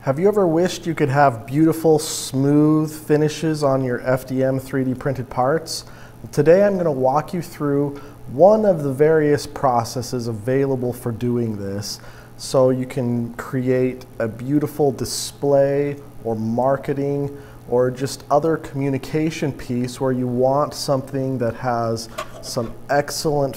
Have you ever wished you could have beautiful, smooth finishes on your FDM 3D printed parts? Today I'm going to walk you through one of the various processes available for doing this so you can create a beautiful display or marketing or just other communication piece where you want something that has some excellent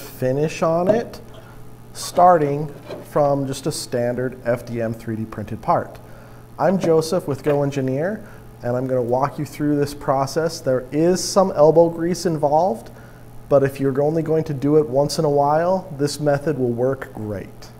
finish on it starting from just a standard FDM 3D printed part. I'm Joseph with GoEngineer and I'm going to walk you through this process. There is some elbow grease involved, but if you're only going to do it once in a while, this method will work great.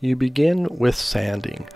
You begin with sanding.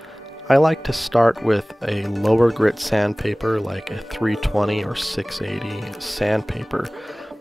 I like to start with a lower grit sandpaper like a 320 or 680 sandpaper.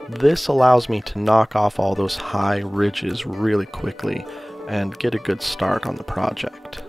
This allows me to knock off all those high ridges really quickly and get a good start on the project.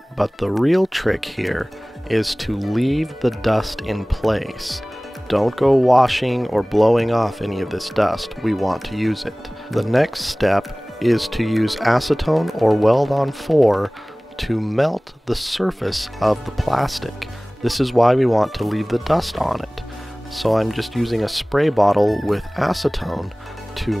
But the real trick here is to leave the dust in place. Don't go washing or blowing off any of this dust. We want to use it. The next step is to use acetone or Weld-On 4 to melt the surface of the plastic. This is why we want to leave the dust on it. So I'm just using a spray bottle with acetone to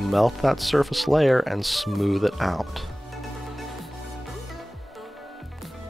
melt that surface layer and smooth it out.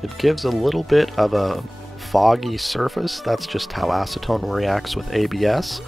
It gives a little bit of a foggy surface, that's just how acetone reacts with ABS,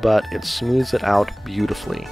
but it smooths it out beautifully.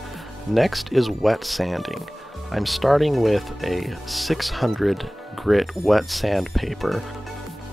Next is wet sanding. I'm starting with a 600 grit wet sandpaper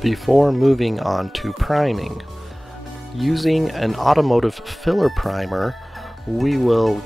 before moving on to priming. Using an automotive filler primer, we will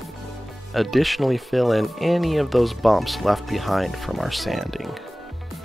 additionally fill in any of those bumps left behind from our sanding.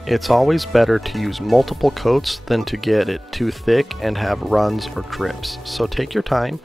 It's always better to use multiple coats than to get it too thick and have runs or drips. So take your time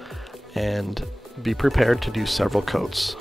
and be prepared to do several coats.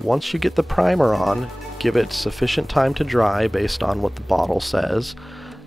Once you get the primer on, give it sufficient time to dry based on what the bottle says,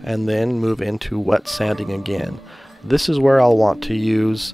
and then move into wet sanding again. This is where I'll want to use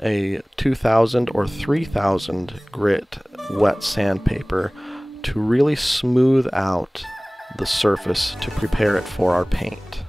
a 2000 or 3000 grit wet sandpaper to really smooth out the surface to prepare it for our paint.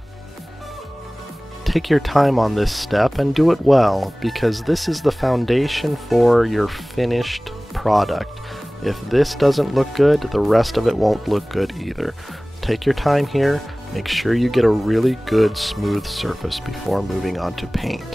Take your time on this step and do it well because this is the foundation for your finished product. If this doesn't look good, the rest of it won't look good either. Take your time here, make sure you get a really good smooth surface before moving on to paint.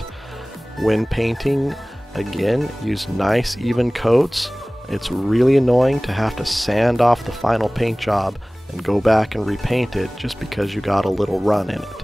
When painting, again, use nice even coats. It's really annoying to have to sand off the final paint job and go back and repaint it just because you got a little run in it.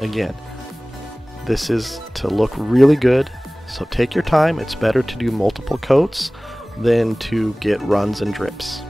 Again, this is to look really good, so take your time. It's better to do multiple coats than to get runs and drips.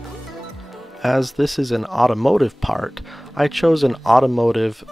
As this is an automotive part, I chose an automotive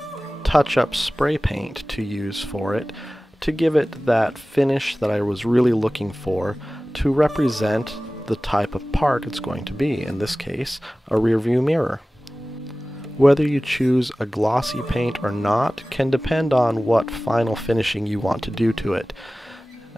touch-up spray paint to use for it to give it that finish that I was really looking for to represent the type of part it's going to be, in this case, a rear view mirror. Whether you choose a glossy paint or not can depend on what final finishing you want to do to it.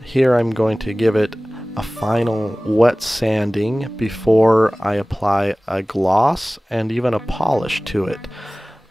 Here I'm going to give it a final wet sanding before I apply a gloss and even a polish to it.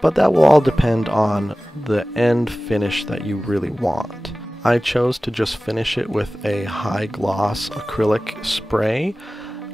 But that will all depend on the end finish that you really want. I chose to just finish it with a high gloss acrylic spray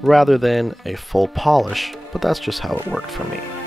rather than a full polish, but that's just how it worked for me.